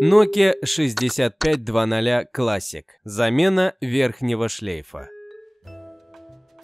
Nokia 6520 Classic. Замена верхнего шлейфа.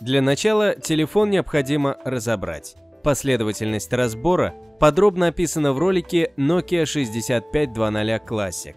Для начала телефон необходимо разобрать. Последовательность разбора подробно описана в ролике Nokia 6520 Classic.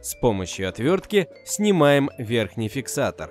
С помощью отвертки снимаем верхний фиксатор.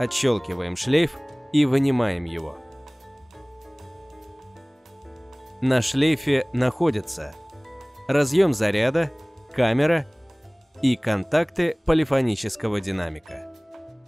Отщелкиваем шлейф и вынимаем его. На шлейфе находятся разъем заряда, камера и контакты полифонического динамика.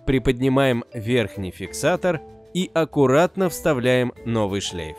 Приподнимаем верхний фиксатор и аккуратно вставляем новый шлейф.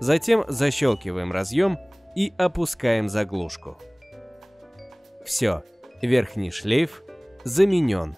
Затем защелкиваем разъем и опускаем заглушку. Все, верхний шлейф заменен.